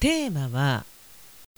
テーマは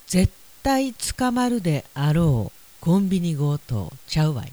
絶対捕まるであろうコンビニ強盗ちゃうわい。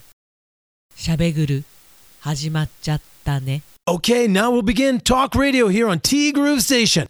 しゃべぐる。始まっちゃったね。Okay, now we'll begin talk radio here on T Groove Station.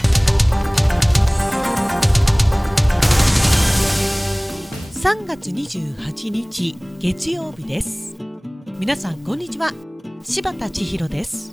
3月28日月曜日です。皆さんこんにちは。柴田千尋です。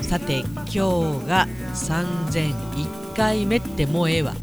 さて今日が3001回目ってもうええわ。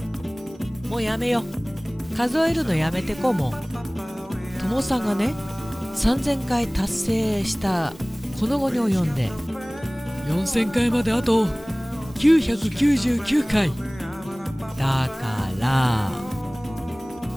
もうやめよ数えるのやめてこうもともさんがね3000回達成したこの後に及んで4000回まであと999回。だから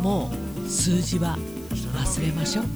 もう数字は忘れましょう。うんう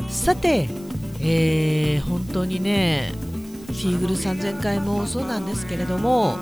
んうん、さて、えー、本当にねティーグル3000回もそうなんですけれども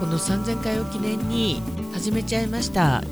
この3000回を記念に始めちゃいました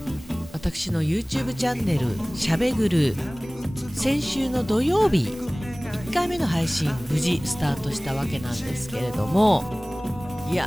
私の YouTube チャンネル「しゃべぐる」先週の土曜日1回目の配信無事スタートしたわけなんですけれどもいや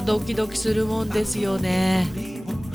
ードキドキするもんですよね。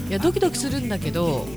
いやドキドキするんだけど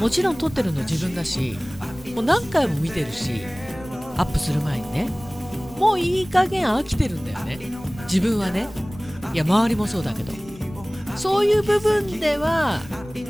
もちろん撮ってるの自分だしもう何回も見てるしアップする前にね。もういい加減飽きてるんだよね。自分はね。いや周りもそうだけど。そういう部分では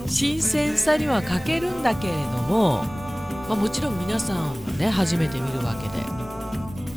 新鮮さには欠けるんだけれども、まあ、もちろん皆さんはね初めて見るわけ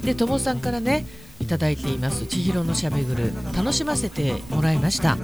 で。でともさんからねいただいています。千尋のしゃべぐる。楽しませてもらいました。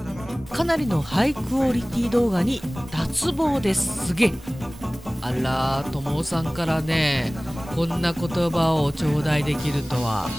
かなりのハイクオリティ動画に脱帽です。すげえ。あらともさんからねこんな言葉を頂戴できるとは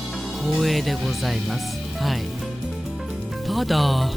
光栄でございます。はい。ただ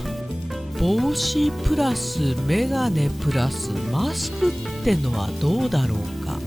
帽子プラスメガネプラスマスクってのはどうだろうか。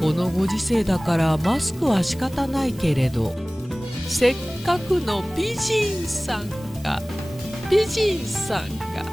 このご時世だからマスクは仕方ないけれどせっかくの美人さんが美人さんが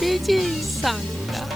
美人さんが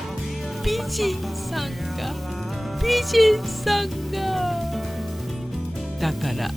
美人さんが美人さんが美人さんが。だから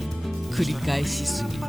繰り返しすぎ。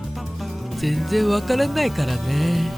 全然わからないからね。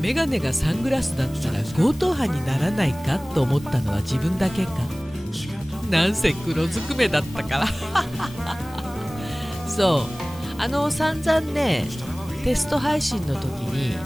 メガネがサングラスだったら強盗犯にならないかと思ったのは自分だけか。なんせ黒ずくめだったから。そう。あの散々ねテスト配信の時に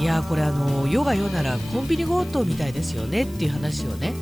いやこれあの世が世ならコンビニ強盗みたいですよねっていう話をね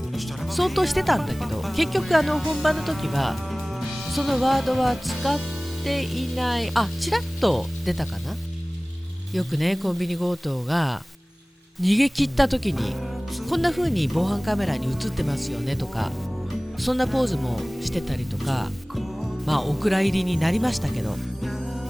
相当してたんだけど結局あの本番の時はそのワードは使っていないあちらっと出たかな？よくねコンビニ強盗が逃げ切った時にこんな風に防犯カメラに映ってますよねとかそんなポーズもしてたりとかまあお蔵入りになりましたけど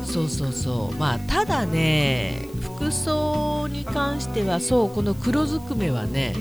そうそうそう。まあただね服装に関してはそうこの黒ずくめはね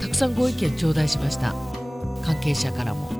たくさんご意見頂戴しました。関係者からも。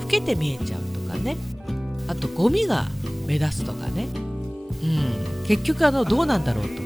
老けて見えちゃうとかね。あとゴミが目立つとかね。うん。結局あのどうなんだろうと、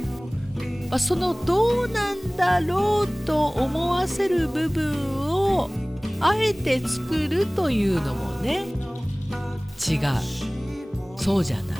まあ、そのどうなんだろうと思わせる部分をあえて作るというのもね。違う。そうじゃない。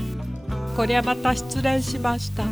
こりゃまた失礼しました。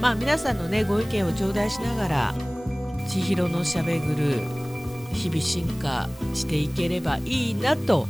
まあ皆さんのねご意見を頂戴しながら千尋のしゃべぐる日々進化していければいいなと。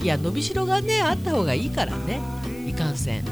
いや伸びしろがねあった方がいいからね。いかんせん。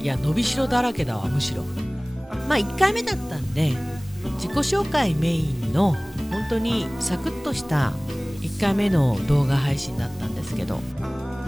いや伸びしろだらけだわむしろ。まあ1回目だったんで自己紹介メインの本当にサクッとした1回目の動画配信だったんですけど、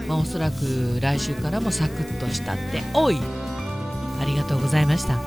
まあ、おそらく来週からもサクッとしたって。おいありがとうございました。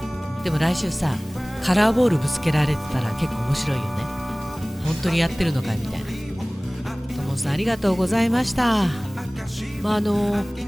でも来週さカラーボールぶつけられてたら結構面白いよね。本当にやってるのかみたいな。ともさんありがとうございました。まああの言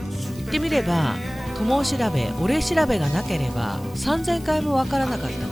ってみれば友調べお礼調べがなければ3000回もわからなかった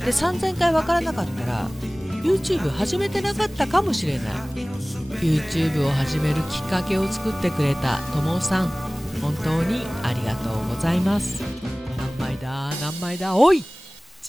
と。で3000回わからなかったら YouTube 始めてなかったかもしれない。YouTube を始めるきっかけを作ってくれたともさん本当にありがとうございます。何枚だ？何枚だ？おい！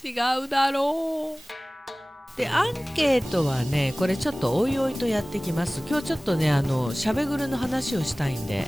違うだろう。でアンケートはねこれちょっとおいおいとやってきます。今日ちょっとねあのしゃべぐるの話をしたいんで。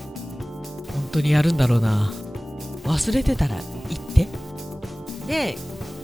本当にやるんだろうな。忘れてたら言って。で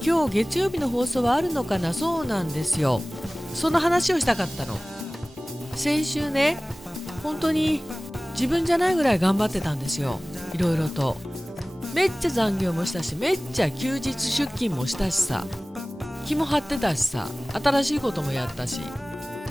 今日月曜日の放送はあるのかな？そうなんですよ。その話をしたかったの。先週ね本当に自分じゃないぐらい頑張ってたんですよ。いろいろとめっちゃ残業もしたしめっちゃ休日出勤もしたしさ気も張ってたしさ新しいこともやったし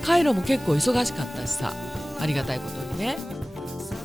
回路も結構忙しかったしさありがたいことにね。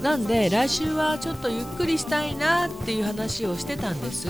なんで来週はちょっとゆっくりしたいなっていう話をしてたんです。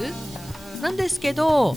なんですけど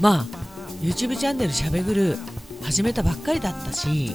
まあ YouTube チャンネルしゃべぐる始めたばっかりだったし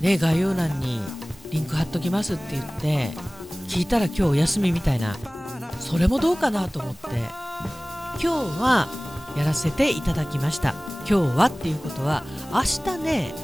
ね概要欄にリンク貼っときますって言って聞いたら今日お休みみたいなそれもどうかなと思って今日はやらせていただきました。今日はっていうことは明日ね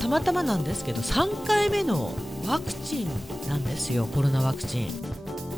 たまたまなんですけど3回目のワクチンなんですよコロナワクチン。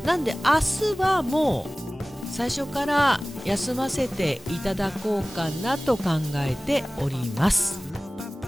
なんで明日はもう最初から休ませていただこうかなと考えております。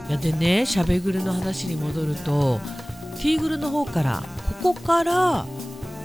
いやでねしゃべぐるの話に戻るとティーグルの方からここから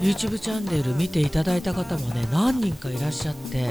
YouTube チャンネル見ていただいた方もね何人かいらっしゃって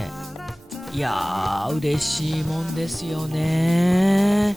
いやー嬉しいもんですよね。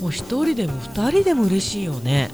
もう1人でも2人でも嬉しいよね。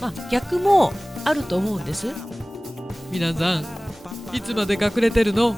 まあ逆もあると思うんです。皆さんいつまで隠れてるの？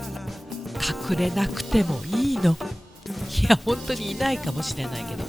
隠れなくてもいいの。いや本当にいないかもしれないけど。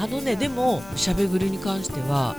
あのねでもしゃべぐりに関しては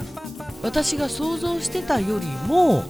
私が想像してたよりも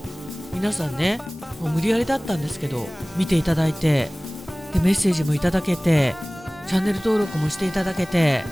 皆さんねもう無理やりだったんですけど見ていただいてでメッセージもいただけてチャンネル登録もしていただけて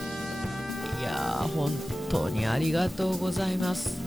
いやー本当にありがとうございます。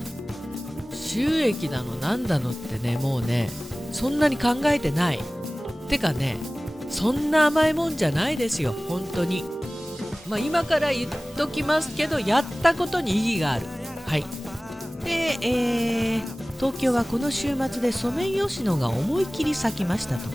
収益だのなんだのってねもうねそんなに考えてない。てかねそんな甘いもんじゃないですよ本当に。まあ今から言っときますけどやったことに意義がある。はい。で、えー、東京はこの週末でソメイヨシノが思い切り咲きましたと。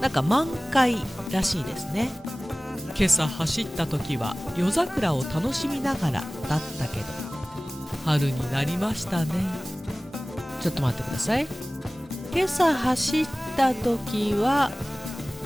なんか満開らしいですね。今朝走った時は夜桜を楽しみながらだったけど。春になりましたね。ちょっと待ってください。今朝走った時は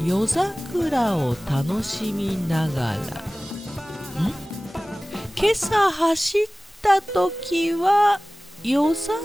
夜桜を楽しみながら。ん？今朝走った時は夜桜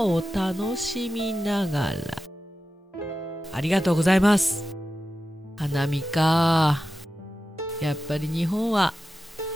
を楽しみながら。ありがとうございます。花見か。やっぱり日本は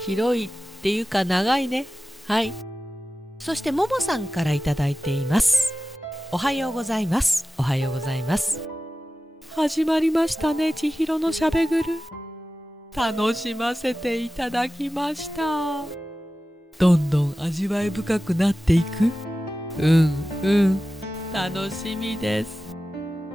広いっていうか長いね。はい。そしてももさんからいただいています。おはようございます。おはようございます。始まりましたね千尋のしゃべぐる。楽しませていただきました。どんどん味わい深くなっていく。うんうん。楽しみです。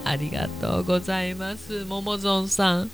ありがとうございます。ももぞんさん。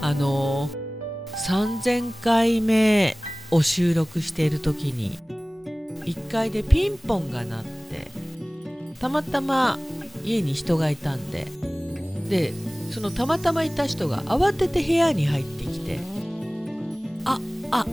あの3000回目を収録している時に1階でピンポンが鳴ってたまたま家に人がいたんででそのたまたまいた人が慌てて部屋に入ってきて「ああ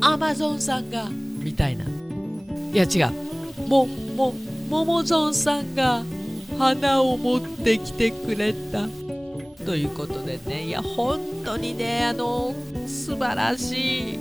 アマゾンさんが」みたいな。いや違う。もうもももぞんさんが花を持ってきてくれた。ということでねいや本当にねあの素晴らしい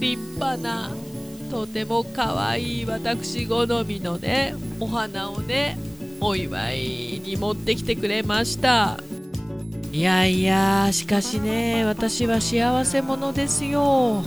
立派なとても可愛い私好みのねお花をねお祝いに持ってきてくれました。いやいやしかしね私は幸せ者ですよ。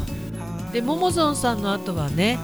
でももぞんさんの後はね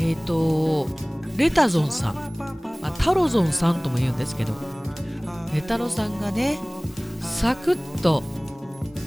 えっ、ー、とレタゾンさん、まあ、タロゾンさんとも言うんですけど。レタロさんがねサクッと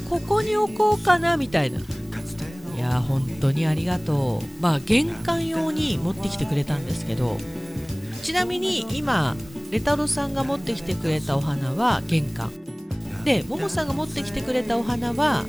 ここに置こうかなみたいな。いや本当にありがとう。まあ玄関用に持ってきてくれたんですけど。ちなみに今レタロさんが持ってきてくれたお花は玄関。でももさんが持ってきてくれたお花は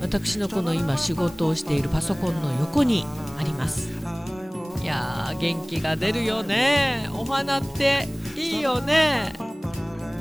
私のこの今仕事をしているパソコンの横にあります。や元気が出るよね。お花っていいよね。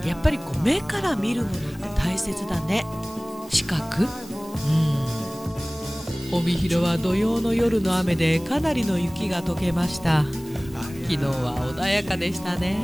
やっぱりこう目から見るものって大切だね。視覚。うん。帯広は土曜の夜の雨でかなりの雪が溶けました。昨日は穏やかでしたね。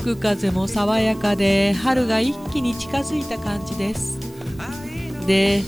吹く風も爽やかで春が一気に近づいた感じです。で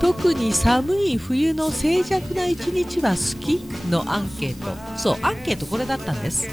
特に寒い冬の静寂な一日は好きのアンケート。そうアンケートこれだったんです。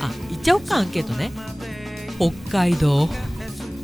あ言っちゃおっかアンケートね。北海道。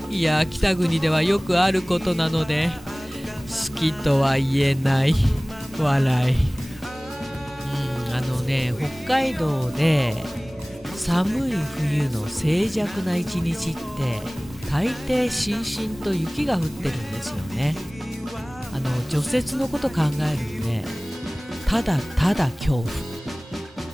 いや北国ではよくあることなので好きとは言えない。笑い。うんあのね北海道で寒い冬の静寂な一日って大抵しんしんと雪が降ってるんですよね。の除雪のこと考えるんでただただ恐怖。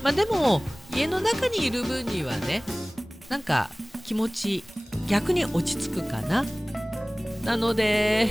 まあでも家の中にいる分にはねなんか気持ち逆に落ち着くかな。なので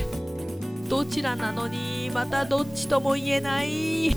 どちらなのにまたどっちとも言えない。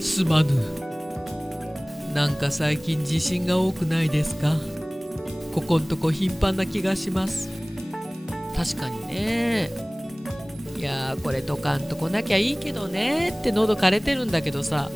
すまぬ。なんか最近地震が多くないですか？ここんとこ頻繁な気がします。確かにね。いやこれとかんとこなきゃいいけどねって喉枯れてるんだけどさ。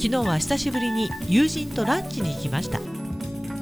昨日は久しぶりに友人とランチに行きました。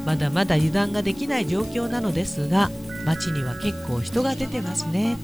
まだまだ油断ができない状況なのですが街には結構人が出てますね。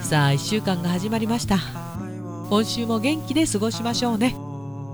さあ1週間が始まりました。今週も元気で過ごしましょうね。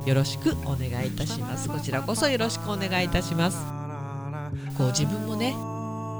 よろしくお願いいたします。こちらこそよろしくお願いいたします。こう自分もね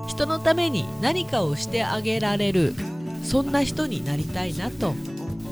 人のために何かをしてあげられるそんな人になりたいなと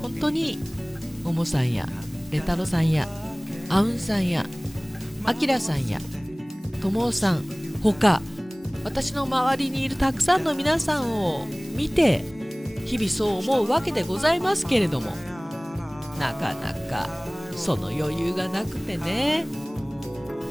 本当にももさんやレタロさんやアウンさんやアキラさんや友さんほか私の周りにいるたくさんの皆さんを見て日々そう思うわけでございますけれどもなかなかその余裕がなくてね。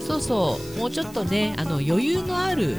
そうそうもうちょっとねあの余裕のある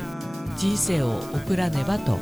人生を送らねばと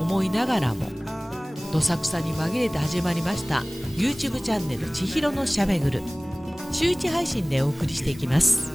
思いながらもどさくさに紛れて始まりました YouTube チャンネル「ちひろのしゃべぐる」週1配信でお送りしていきます。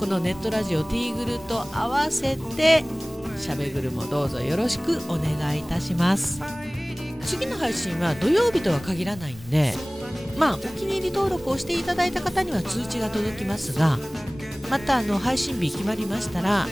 このネットラジオティーグルと合わせてしゃべぐるもどうぞよろしくお願いいたします。次の配信は土曜日とは限らないんでまあお気に入り登録をしていただいた方には通知が届きますがまたあの配信日決まりましたら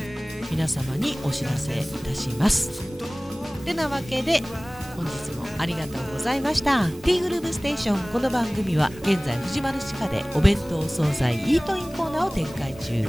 皆様にお知らせいたします。てなわけで本日もありがとうございました。ティーグループステーション。この番組は現在藤丸地下でお弁当惣菜イートインコーナーを展開中。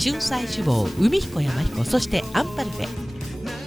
春菜志望海彦山彦そしてアンパルフェ。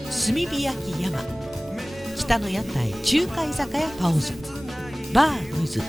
炭火焼き山。北の屋台中華居酒屋パオズバームズ。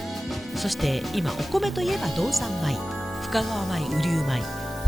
そして今お米といえば道産米。深川米雨竜米。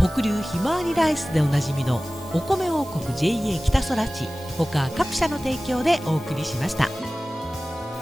北流ひまわりライスでおなじみのお米王国 JA 北空地。他各社の提供でお送りしました。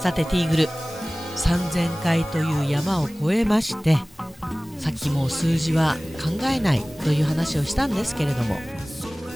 さてティーグル。3000回という山を越えましてさっきもう数字は考えないという話をしたんですけれども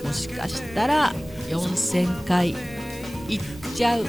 もしかしたら4000回いっちゃう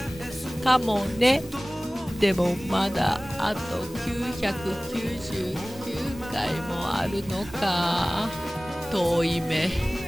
かもね。でもまだあと999回もあるのか。遠い目。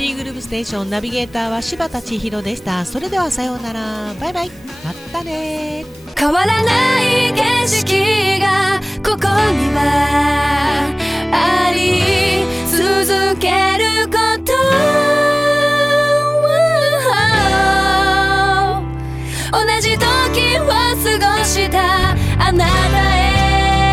T グループステーションナビゲーターは柴田千尋でした。それではさようなら。バイバイ。またね。変わらない景色がここにはあり続けること。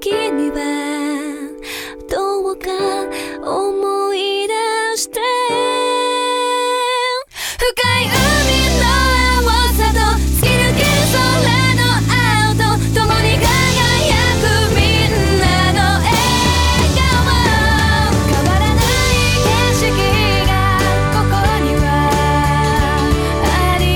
時にはどうか思い出して